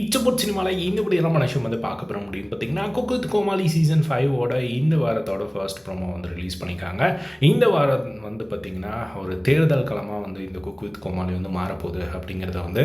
இச்சப்பூர் சினிமாவில் இந்த படியெல்லாம் மனுஷன் வந்து பார்க்க போகிற முடியும் பார்த்தீங்கன்னா வித் கோமாளி சீசன் ஃபைவோட இந்த வாரத்தோட ஃபர்ஸ்ட் ப்ரோமோ வந்து ரிலீஸ் பண்ணியிருக்காங்க. இந்த வாரம் வந்து பார்த்திங்கன்னா ஒரு தேர்தல் களமாக வந்து இந்த குக்கு வித் கோமாளி வந்து மாறப்போகுது அப்படிங்கிறத வந்து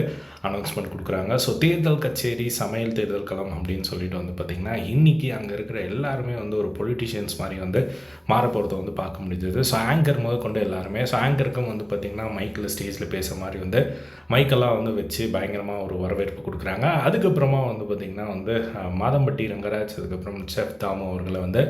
அனௌன்ஸ்மெண்ட் கொடுக்குறாங்க. ஸோ தேர்தல் கச்சேரி சமையல் தேர்தல் களம் அப்படின்னு சொல்லிட்டு வந்து பார்த்திங்கன்னா இன்றைக்கி அங்கே இருக்கிற எல்லாருமே வந்து ஒரு பொலிட்டிஷியன்ஸ் மாதிரி வந்து மாறப்போகிறத வந்து பார்க்க முடிஞ்சது. ஸோ ஆங்கர் முதல் கொண்டு எல்லாருமே ஸோ ஆங்கருக்கும் வந்து பார்த்திங்கன்னா மைக்கில் ஸ்டேஜில் பேசுகிற மாதிரி வந்து மைக்கெல்லாம் வந்து வச்சு பயங்கரமாக ஒரு வரவேற்பு கொடுக்குறாங்க. அதுக்கப்புறமா வந்து பார்த்திங்கன்னா வந்து மாதம்பட்டி ரங்கராஜ் அதுக்கப்புறம் செஃப் தாமு அவர்களை வந்து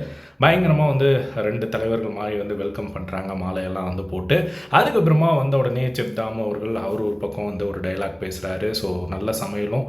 பயங்கரமாக வந்து ரெண்டு தலைவர்கள் மாதிரி வந்து வெல்கம் பண்ணுறாங்க மாலையெல்லாம் வந்து போட்டு. அதுக்கப்புறமா வந்த உடனே செஃப் தாமு அவர்கள் அவர் ஒரு பக்கம் வந்து ஒரு டைலாக் பேசுகிறாரு ஸோ நல்ல சமையலும்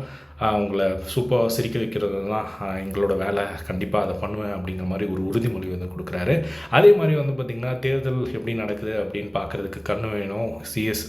உங்களை சூப்பராக சிரிக்க வைக்கிறது தான் எங்களோட வேலை. கண்டிப்பாக அதை பண்ணுவேன் அப்படிங்கிற மாதிரி ஒரு உறுதிமொழி வந்து கொடுக்குறாரு. அதே மாதிரி வந்து பார்த்திங்கன்னா தேர்தல் எப்படி நடக்குது அப்படின்னு பார்க்குறதுக்கு கண்ணு வேணும். சிஎஸ்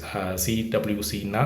சிடபிள்யூசின்னா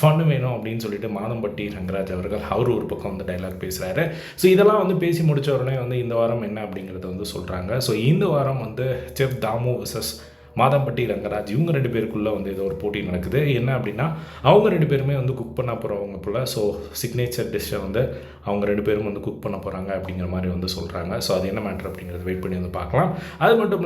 ஃபண்டு வேணும் அப்படின்னு சொல்லிட்டு மாதம்பட்டி ரங்கராஜ் அவர்கள் அவர் ஒரு பக்கம் வந்து டைலாக் பேசுகிறாரு ஸோ இதெல்லாம் வந்து பேசி முடிச்ச உடனே வந்து இந்த வாரம் என்ன அப்படிங்கிறத வந்து சொல்கிறாங்க ஸோ இந்த வாரம் வந்து செஃப் தாமு விசஸ் மாதம்பட்டி ரங்கராஜ் இவங்க ரெண்டு பேருக்குள்ளே வந்து ஏதோ ஒரு போட்டி நடக்குது. என்ன அப்படின்னா அவங்க ரெண்டு பேருமே வந்து குக் பண்ண போகிறவங்க போல் ஸோ சிக்னேச்சர் டிஷ்ஷை வந்து அவங்க ரெண்டு பேரும் வந்து குக் பண்ண போகிறாங்க அப்படிங்கிற மாதிரி வந்து சொல்கிறாங்க ஸோ அது என்ன மேட்ரு அப்படிங்கிறத வெயிட் பண்ணி வந்து பார்க்கலாம். அது மட்டும்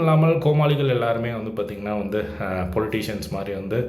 இல்லாமல் கோமாளிகள் எல்லாருமே வந்து பார்த்திங்கன்னா வந்து பொலிட்டீஷியன்ஸ் மாதிரி வந்து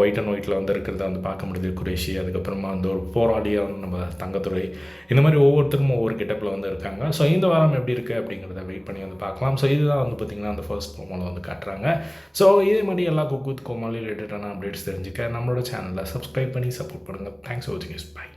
ஒயிட் அண்ட் ஒயிட்டில் வந்து இருக்கிறத வந்து பார்க்க முடியுது குரேஷி. அதுக்கப்புறமா வந்து ஒரு போராளியாக வந்து நம்ம தங்கத்துறை. இந்த மாதிரி ஒவ்வொருத்தருக்கும் ஒவ்வொரு கெட்டப்பில் வந்து இருக்காங்க. ஸோ இந்த வாரம் எப்படி இருக்குது அப்படிங்கிறத வெயிட் பண்ணி வந்து பார்க்கலாம். ஸோ இதுதான் வந்து பார்த்திங்கன்னா அந்த ஃபர்ஸ்ட் ப்ரோமோவில் வந்து காட்டுறாங்க. ஸோ இதே மாதிரி எல்லா குக்கூத் வித் கோமாளி ரிலேட்டடான அப்டேட்ஸ் தெரிஞ்சுக்க நம்மளோட சேனலை சப்ஸ்கிரைப் பண்ணி சப்போர்ட் பண்ணுங்கள் தேங்க்ஸ் ஃபார் வாட்சிங் பை